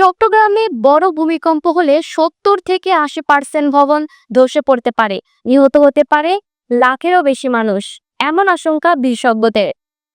চট্টগ্রামে বড় ভূমিকম্প হলে সত্তর থেকে আশি পার্সেন্ট ভবন ধসে পড়তে পারে। নিহত হতে পারে লাখেরও বেশি মানুষ। এমন আশঙ্কা বিশেষজ্ঞদের।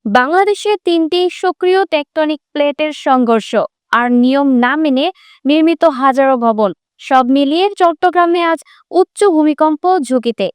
বাংলাদেশে তিনটি সক্রিয় টেকটনিক প্লেটের সংঘর্ষ। আর নিয়ম না মেনে নির্মিত হাজারো ভবন। সব মিলিয়ে চট্টগ্রামে আজ উচ্চ ভূমিকম্প ঝুঁকিতে।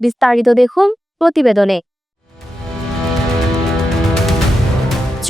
বিস্তারিত দেখুন প্রতিবেদনে।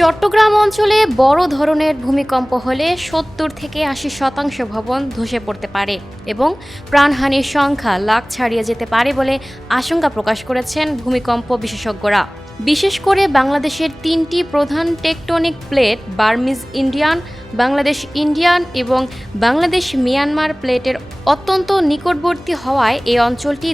চট্টগ্রাম অঞ্চলে বড় ধরনের ভূমিকম্প হলে সত্তর থেকে আশি শতাংশ ভবন ধসে পড়তে পারে এবং প্রাণহানির সংখ্যা লাখ ছাড়িয়ে যেতে পারে বলে আশঙ্কা প্রকাশ করেছেন ভূমিকম্প বিশেষজ্ঞরা। বিশেষ করে বাংলাদেশের তিনটি প্রধান tectonic plate Burmese Indian Bangladesh Indian এবং বাংলাদেশ মিয়ানমার প্লেটের অত্যন্ত নিকটবর্তী হওয়ায় এই অঞ্চলটি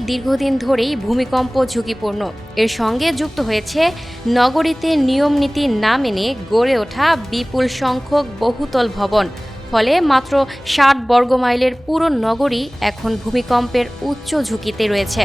দীর্ঘদিন ধরেই ভূমিকম্প ঝুঁকিপূর্ণ। এর সঙ্গে যুক্ত হয়েছে নগরীতে নিয়ম নীতি না মেনে গড়ে ওঠা বিপুল সংখ্যক বহুতল ভবন। ফলে মাত্র ষাট বর্গমাইলের পুরো নগরী এখন ভূমিকম্পের উচ্চ ঝুঁকিতে রয়েছে।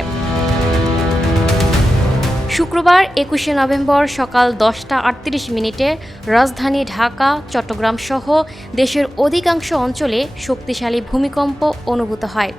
শুক্রবার একুশে নভেম্বর সকাল দশটা আটত্রিশ মিনিটে রাজধানী ঢাকা, চট্টগ্রাম সহ দেশের অধিকাংশ অঞ্চলে শক্তিশালী ভূমিকম্প অনুভূত হয়।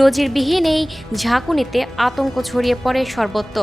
নজিরবিহীন এই ঝাঁকুনিতে আতঙ্ক ছড়িয়ে পড়ে সর্বত্র।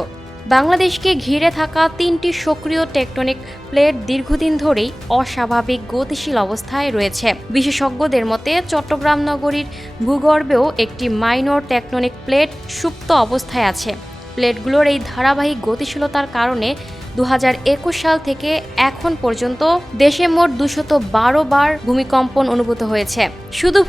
বাংলাদেশকে ঘিরে থাকা তিনটি সক্রিয় টেকটনিক প্লেট দীর্ঘদিন ধরেই অস্বাভাবিক গতিশীল অবস্থায় রয়েছে। বিশেষজ্ঞদের মতে, চট্টগ্রাম নগরীর ভূগর্ভেও একটি মাইনর টেকটনিক প্লেট সুপ্ত অবস্থায় আছে। প্লেটগুলোর এই ধারাবাহিক গতিশীলতার কারণে দু হাজার একুশ সাল থেকে এখন পর্যন্ত দেশে মোট দুশত বারো বার ভূমিকম্পন অনুভূত হয়েছে। শুধু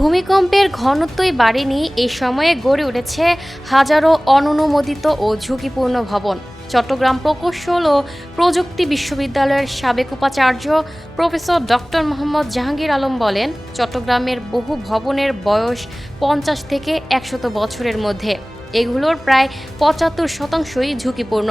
ভূমিকম্পের ঘনত্বই বাড়েনি এই সময়ে গড়ে উঠেছে হাজারো অননুমোদিত ও ঝুঁকিপূর্ণ ভবন। চট্টগ্রাম প্রকৌশল ও প্রযুক্তি বিশ্ববিদ্যালয়ের সাবেক উপাচার্য প্রফেসর ডক্টর মোহাম্মদ জাহাঙ্গীর আলম বলেন, চট্টগ্রামের বহু ভবনের বয়স পঞ্চাশ থেকে একশত বছরের মধ্যে। এগুলোর প্রায় পঁচাত্তর শতাংশই ঝুঁকিপূর্ণ।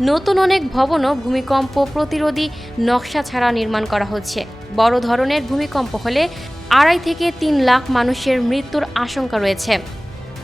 নতুন অনেক ভবনও ভূমিকম্প প্রতিরোধী নকশা ছাড়া নির্মাণ করা হচ্ছে। বড় ধরনের ভূমিকম্প হলে আড়াই থেকে তিন লাখ মানুষের মৃত্যুর আশঙ্কা রয়েছে।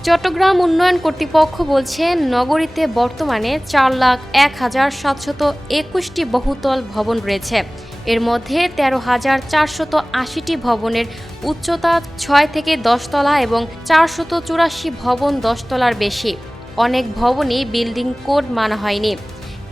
চট্টগ্রাম উন্নয়ন কর্তৃপক্ষ বলছে, নগরীতে বর্তমানে চার লাখ এক হাজার সাতশত একুশটি বহুতল ভবন রয়েছে। এর মধ্যে তেরো হাজার চারশত আশিটি ভবনের উচ্চতা ছয় থেকে দশতলা এবং চারশত চুরাশি ভবন দশতলার বেশি। অনেক ভবনই বিল্ডিং কোড মানা হয়নি।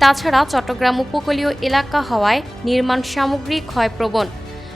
তাছাড়া চট্টগ্রাম উপকূলীয় এলাকা হওয়ায় নির্মাণ সামগ্রী ক্ষয়প্রবণ।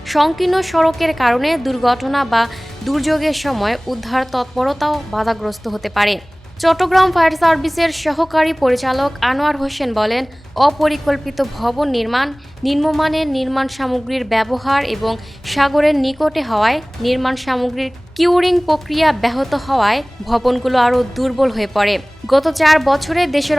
সংকীর্ণ সড়কের কারণে দুর্ঘটনা বা দুর্যোগের সময় উদ্ধার তৎপরতাও বাধাগ্রস্ত হতে পারে। চট্টগ্রাম ফায়ার সার্ভিসের সহকারী পরিচালক আনোয়ার হোসেন বলেন, অপরিকল্পিত ভবন নির্মাণ, নিম্নমানের নির্মাণ সামগ্রীর ব্যবহার এবং সাগরের নিকটে হওয়ায় নির্মাণ সামগ্রীর কিউরিং প্রক্রিয়া ব্যাহত হওয়ায় ভবনগুলো আরও দুর্বল হয়ে পড়ে। গত চার বছরে দেশের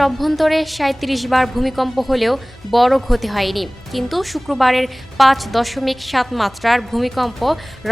অভ্যন্তরে সাঁত্রিশ বার ভূমিকম্প হলেও বড় ক্ষতি হয়নি। কিন্তু শুক্রবারের পাঁচ দশমিক সাত মাত্রার ভূমিকম্প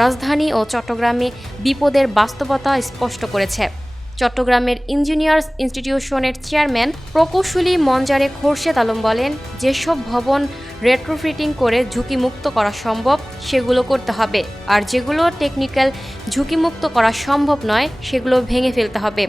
রাজধানী ও চট্টগ্রামে বিপদের বাস্তবতা স্পষ্ট করেছে। চট্টগ্রামের ইঞ্জিনিয়ার্স ইনস্টিটিউশনের চেয়ারম্যান প্রকৌশলী মঞ্জারে খোরশেদ আলম বলেন, যেসব ভবন রেট্রোফিটিং করে ঝুঁকিমুক্ত করা সম্ভব, সেগুলো করতে হবে। আর যেগুলো টেকনিক্যাল ঝুঁকিমুক্ত করা সম্ভব নয়, সেগুলো ভেঙে ফেলতে হবে।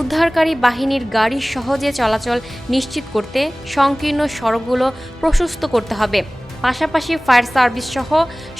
উদ্ধারকারী বাহিনীর গাড়ি সহজে চলাচল নিশ্চিত করতে সংকীর্ণ সড়কগুলো প্রশস্ত করতে হবে। পাশাপাশি ফায়ার সার্ভিস সহ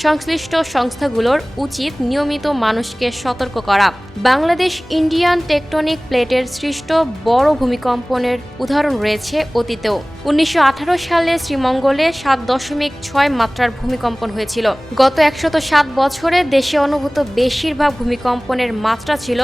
সংশ্লিষ্ট সংস্থাগুলোর উচিত নিয়মিত মানুষকে সতর্ক করা। বাংলাদেশ ইন্ডিয়ান টেকটনিক প্লেটের সৃষ্ট বড় ভূমিকম্পনের উদাহরণ রয়েছে অতীতেও। উনিশশো আঠারো সালে শ্রীমঙ্গলে সাত দশমিক ছয় মাত্রার ভূমিকম্পন হয়েছিল। গত একশত সাত বছরে দেশে অনুভূত বেশিরভাগ ভূমিকম্পনের মাত্রা ছিল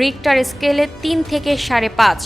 রিক্টার স্কেলে তিন থেকে সাড়ে পাঁচ।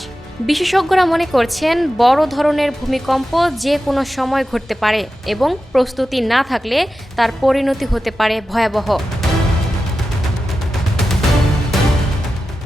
বিশেষজ্ঞরা মনে করছেন বড় ধরনের ভূমিকম্প যে কোনো সময় ঘটতে পারে এবং প্রস্তুতি না থাকলে তার পরিণতি হতে পারে ভয়াবহ।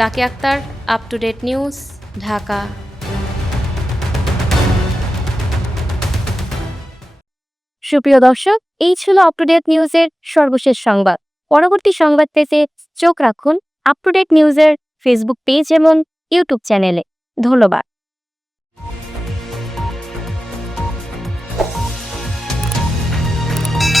Lucky Akter up to date news Dhaka. সুপ্রিয় দর্শক, এই ছিল আপ টু ডেট নিউজের সর্বশেষ সংবাদ। পরবর্তী সংবাদ পেতে চোখ রাখুন আপ টু ডেট নিউজের ফেসবুক পেজ এবং ইউটিউব চ্যানেলে ধন্যবাদ।